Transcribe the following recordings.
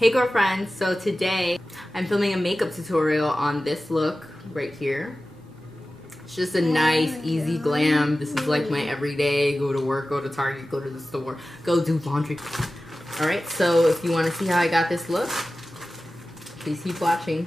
Hey girlfriends, so today I'm filming a makeup tutorial on this look right here. It's just a oh nice, easy glam. This is like my everyday, go to work, go to Target, go to the store, go do laundry. Alright, so if you want to see how I got this look, please keep watching.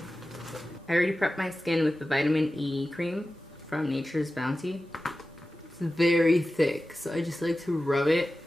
I already prepped my skin with the vitamin E cream from Nature's Bounty. It's very thick, so I just like to rub it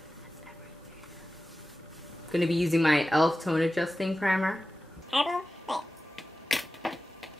going to be using my e.l.f. Tone Adjusting Primer. Herbal, wait.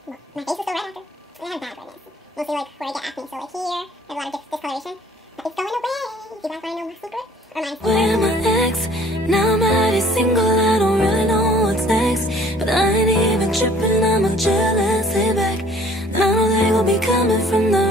My face is still red after. I have bad redness. Mostly like where I get acne. So like here, there's a lot of discoloration. But it's going away. Do you guys want to know my secret? Or my Where my ex? Now I'm already single. I don't really know what's next. But I ain't even tripping. I'm a jealous. Lay back. I know they will be coming from the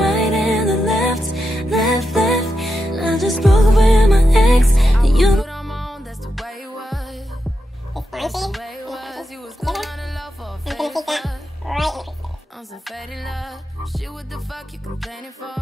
some faded love. Shit, what the fuck you complaining for?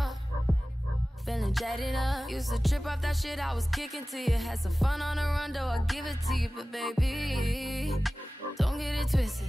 Feeling jaded up. Used to trip off that shit I was kicking to you. Had some fun on the run, though I give it to you. But baby, don't get it twisted.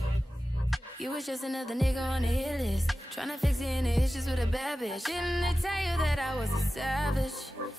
You was just another nigga on the hit list. Tryna fix any issues with a bad bitch. Didn't they tell you that I was a savage?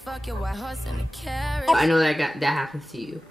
Fuck your white horse and a carrot. I know that got, that happens to you.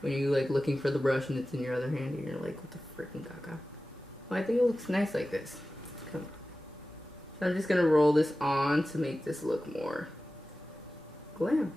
When you're like looking for the brush and it's in your other hand and you're like, what the freaking caca? Well, I think it looks nice like this. I'm just gonna roll this on to make this look more glam.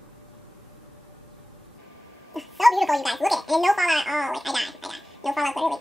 It's so beautiful, you guys. Look at it. And no fallout. Oh, wait, I died. I died. No fallout, literally.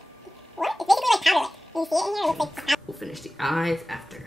What? It's basically like powder. You see it in here? It looks like We'll finish the eyes after.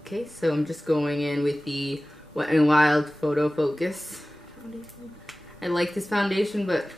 Okay, so I'm just going in with the Wet n Wild Photo Focus foundation. I like this foundation, but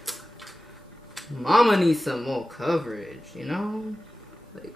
mama needs some more coverage, you know? Like,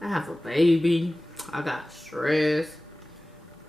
I have a baby, I got stress,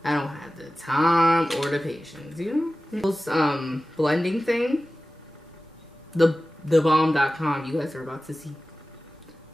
I don't have the time or the patience, you know? This um, blending thing, the thebomb.com you guys are about to see.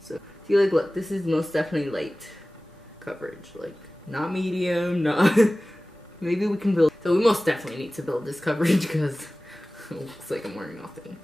So, see like, look, this is most definitely light coverage, like, not medium, not, maybe we can build, so we most definitely need to build this coverage because it looks like I'm wearing nothing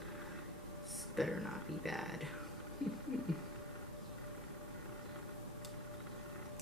better not be bad.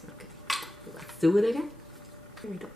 okay, let's do it again. Here we go.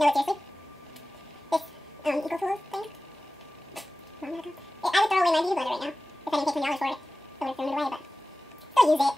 No, seriously? This, um, Eco Tools thing? I would throw away my beauty blender right now. If I didn't pay $10 for it. I would have thrown it away, but still use it.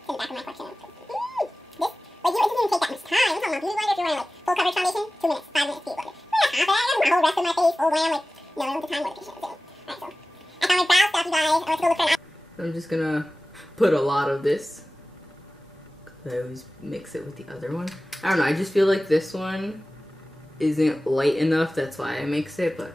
It's in the back of my collection. Mm, this, like, you, it doesn't even take that much time. I'm talking about beauty blender if you're wearing, like, full coverage foundation, two minutes, five minutes beauty blender. I have half of that. I my whole rest of my face, full glam, like, no, I don't have time for it. Alright, so, I found my brow stuff, you guys. I went to go look for an I'm just gonna put a lot of this. I always mix it with the other one. I don't know, I just feel like this one isn't light enough. That's why I mix it, but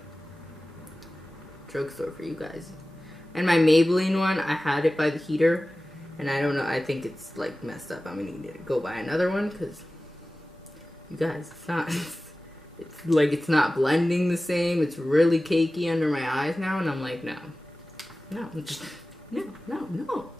drugstore for you guys. And my Maybelline one, I had it by the heater. And I don't know, I think it's like messed up. I'm gonna need to go buy another one because you guys, it's not, it's like it's not blending the same. It's really cakey under my eyes now. And I'm like, no, no, just, no, no, no.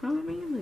What I mean?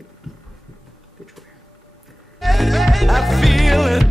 I feel it.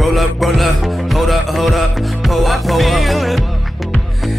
Roll up, roll up, hold up, hold up, pull up, pull up.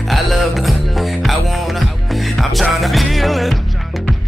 I love the, I wanna, I'm trying to feel it.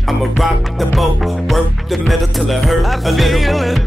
I'ma rock the boat, work the middle till it hurt a little. Bit.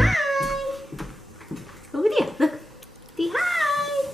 Hi. Over there, look. Say hi.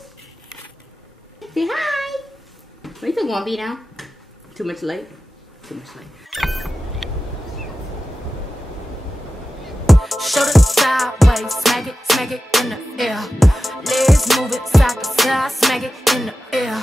Say hi. Where you think want to be now? Too much light? Too much light. Shoulder sideways, smack it, smack it in the air. Legs move it side to side, smack it in the air.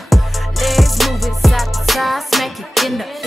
Legs move it side to side, smack it in the air.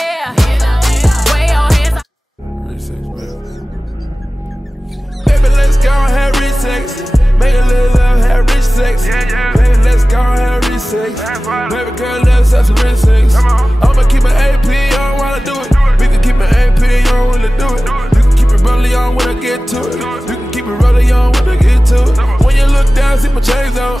To it. You can keep it rolling on when I get to it. When you look down, see my chains on.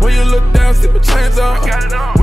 When you look down, see my chains on.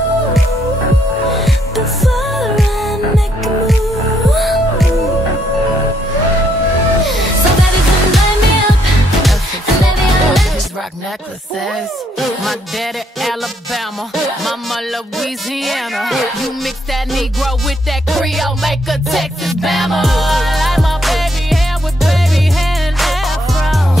Louisiana. You mix that Negro with that Creole, make a Texas Bama. Like my baby hair with baby hair afro.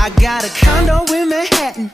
I got a condo in Manhattan.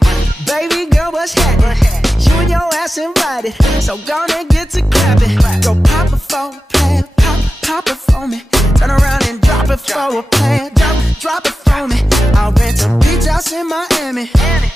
Baby girl, what's happening? You and your ass invited, so gonna get to clapping. Go pop it for a plan, pop, pop it for me. Turn around and drop it for a plan, drop, it for me. I'll rent a beach house in Miami.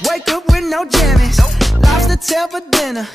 Wake up with no jammies. Lobster tail for dinner.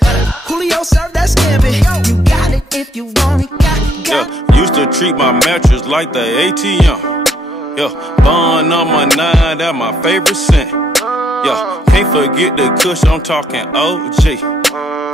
Julio served that scampi. You got it if you want it. Got, got Yeah, used to treat my mattress like the ATM. Yeah, bond number nine, that my favorite scent. Yeah, can't forget the kush, I'm talking OG.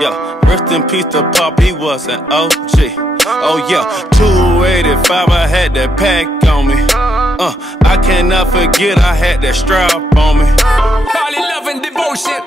Yeah, rest in peace to Pop, he was an OG. Oh yeah, 285, I had that pack on me. Uh, I cannot forget I had that strap on me. Call it love and devotion.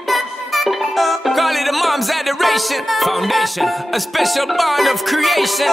Call it a mom's adoration. Foundation, a special bond of creation.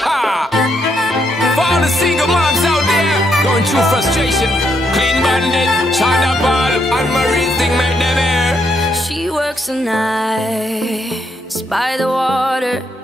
Ha! For all the single moms out there going through frustration. Clean bandit, China Ball, and Marie thing make them air. She works the nights by the water.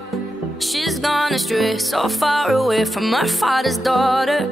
She's gone astray, so far away from her father's daughter.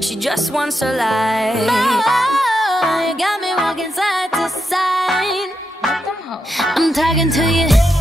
She just wants her life. Oh, you got me walking side to side. I'm talking to you